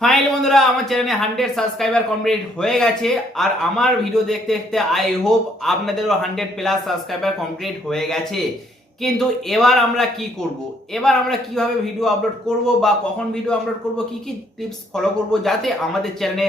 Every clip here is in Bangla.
ফাইনালি বন্ধুরা, আমার চ্যানেলে হান্ড্রেড সাবস্ক্রাইবার কমপ্লিট হয়ে গেছে। আর আমার ভিডিও দেখতে দেখতে আই হোপ আপনাদেরও হান্ড্রেড প্লাস সাবস্ক্রাইবার কমপ্লিট হয়ে গেছে। কিন্তু এবার আমরা কি করব? এবার আমরা কীভাবে ভিডিও আপলোড করব বা কখন ভিডিও আপলোড করব, কি কি টিপস ফলো করব যাতে আমাদের চ্যানেলে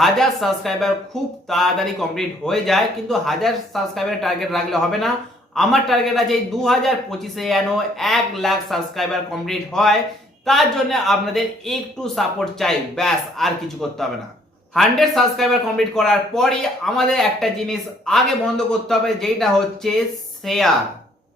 হাজার সাবস্ক্রাইবার খুব তাড়াতাড়ি কমপ্লিট হয়ে যায়। কিন্তু হাজার সাবস্ক্রাইবার টার্গেট রাখলে হবে না। আমার টার্গেট আছে দু হাজার পঁচিশে যেন এক লাখ সাবস্ক্রাইবার কমপ্লিট হয়। তার জন্য আপনাদের একটু সাপোর্ট চাই, ব্যাস, আর কিছু করতে হবে না। হান্ড্রেড সাবস্ক্রাইবার কমপ্লিট করার পরই আমাদের একটা জিনিস আগে বন্ধ করতে হবে, যেটা হচ্ছে শেয়ার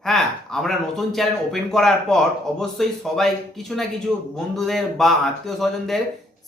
হ্যাঁ আমরা নতুন চ্যানেল ওপেন করার পর অবশ্যই সবাই কিছু না কিছু বন্ধুদের বা আত্মীয় স্বজনদের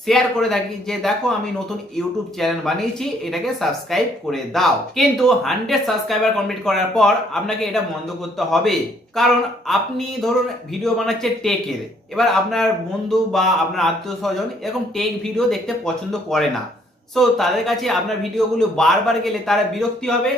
শেয়ার করে থাকি, যে দেখো আমি নতুন ইউটিউব চ্যানেল বানিয়েছি, এটাকে সাবস্ক্রাইব করে দাও। কিন্তু হান্ড্রেড সাবস্ক্রাইবার কমপ্লিট করার পর আপনাকে এটা বন্ধ করতে হবে। কারণ আপনি ধরুন ভিডিও বানাচ্ছে টেকের এবার আপনার বন্ধু বা আপনার আত্মীয় স্বজন এরকম টেক ভিডিও দেখতে পছন্দ করে না। সো তাদের কাছে আপনার ভিডিওগুলো বারবার গেলে তারা বিরক্তি হবে।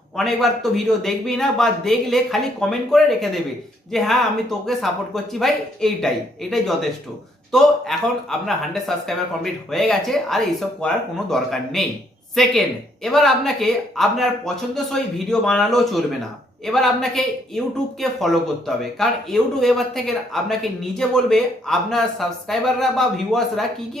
অনেকবার তো ভিডিও দেখবেই না, বা দেখলে খালি কমেন্ট করে রেখে দেবে যে হ্যাঁ আমি তোকে সাপোর্ট করছি ভাই, এইটাই, এটাই যথেষ্ট। তো এখন আপনার হান্ড্রেড সাবস্ক্রাইবার কমপ্লিট হয়ে গেছে, আর এইসব করার কোনো দরকার নেই। সেকেন্ড এবার আপনাকে আপনার পছন্দসই ভিডিও বানালেও চলবে না। এবার আপনাকে ইউটিউবকে ফলো করতে হবে। কারণ ইউটিউব এবার থেকে আপনাকে নিজে বলবে আপনার সাবস্ক্রাইবাররা বা ভিউয়ার্সরা কি কি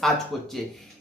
সার্চ করছে।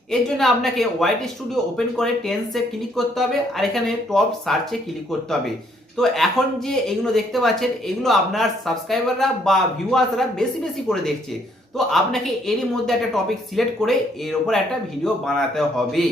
এর জন্য আপনাকে ওয়াইট স্টুডিও ওপেন করে টেন্সে ক্লিক করতে হবে, আর এখানে টপ সার্চে ক্লিক করতে হবে। তো এখন যে এগুলো দেখতে পাচ্ছেন, এগুলো আপনার সাবস্ক্রাইবাররা বা ভিউয়ার্সরা বেশি বেশি করে দেখছে। তো আপনাকে এরই মধ্যে একটা টপিক সিলেক্ট করে এর উপর একটা ভিডিও বানাতে হবে।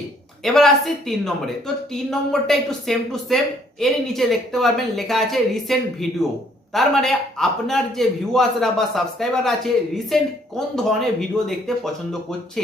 এবার আসছি তিন নম্বরে। তো তিন নম্বরটা একটু সেম টু সেম এর নিচে দেখতে পারবেন লেখা আছে রিসেন্ট ভিডিও তার মানে আপনার যে ভিউয়ার্সরা বা সাবস্ক্রাইবার আছে রিসেন্ট কোন ধরনের ভিডিও দেখতে পছন্দ করছে?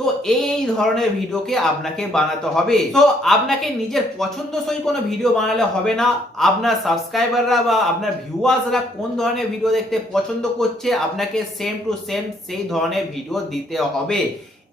তো এই ধরনের ভিডিওকে আপনাকে বানাতে হবে। তো আপনাকে নিজের পছন্দসই কোনো ভিডিও বানালে হবে না। আপনার সাবস্ক্রাইবাররা বা আপনার ভিউয়ার্সরা কোন ধরনের ভিডিও দেখতে পছন্দ করছে, আপনাকে সেম টু সেম সেই ধরনের ভিডিও দিতে হবে।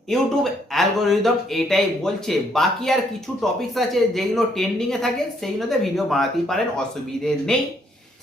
ইউটিউব অ্যালগোরিদম এটাই বলছে। বাকি আর কিছু টপিকস আছে যেগুলো ট্রেন্ডিং এ থাকে, সেইগুলোতে ভিডিও বানাতেই পারেন, অসুবিধে নেই।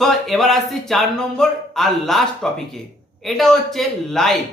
তো এবার আসছি চার নম্বর আর লাস্ট টপিকে এটা হচ্ছে লাইভ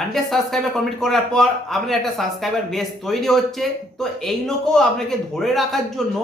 হান্ড্রেড সাবস্ক্রাইবার কমপ্লিট করার পর আপনার একটা সাবস্ক্রাইবার বেস তৈরি হচ্ছে। তো এই লোকও আপনাকে ধরে রাখার জন্য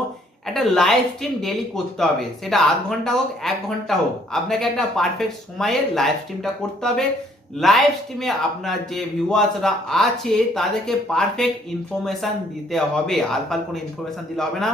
একটা লাইভ স্ট্রিম ডেলি করতে হবে। সেটা আধ ঘণ্টা হোক, এক ঘণ্টা হোক। আপনাকে একটা পারফেক্ট সময়ে লাইভ স্ট্রিমটা করতে হবে। লাইভ স্ট্রিমে আপনার যে ভিউয়ার্সরা আছে, তাদেরকে পারফেক্ট ইনফরমেশন দিতে হবে। আলফাল কোনো ইনফরমেশন দিলে হবে না।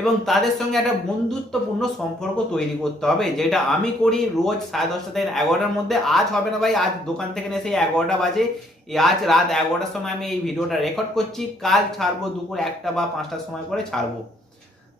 এবং তাদের সঙ্গে একটা বন্ধুত্বপূর্ণ সম্পর্ক তৈরি করতে হবে, যেটা আমি করি রোজ সাড়ে দশটা থেকে এগারোটার মধ্যে। আজ হবে না ভাই, আজ দোকান থেকে এসে এগারোটা বাজে। এই আজ রাত এগারোটার সময় আমি এই ভিডিওটা রেকর্ড করছি। কাল ছাড়বো দুপুর একটা বা পাঁচটার সময় করে ছাড়বো।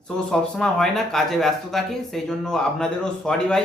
সো সবসময় হয় না, কাজে ব্যস্ত থাকি, সেই জন্য আপনাদেরও সরি ভাই।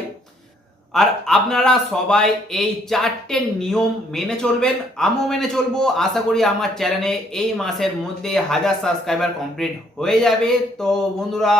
আর আপনারা সবাই এই চারটে নিয়ম মেনে চলবেন। আমিও মেনে চলবো। আশা করি আমার চ্যানেলে এই মাসের মধ্যে হাজার সাবস্ক্রাইবার কমপ্লিট হয়ে যাবে। তো বন্ধুরা,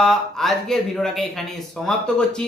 আজকের ভিডিওটাকে এখানে সমাপ্ত করছি।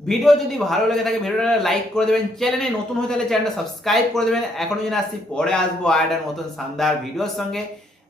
ভিডিও যদি ভালো লেগে থাকে, ভিডিওটা লাইক করে দেবেন। চ্যানেলে নতুন হয়ে তাহলে চ্যানেলটা সাবস্ক্রাইব করে দেবেন। এখনও যেন আসছি, পরে আসব একটা নতুন শানদার ভিডিওর সঙ্গে।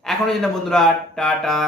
এখনও যেন বন্ধুরা, টাটা,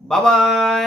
বাবাই।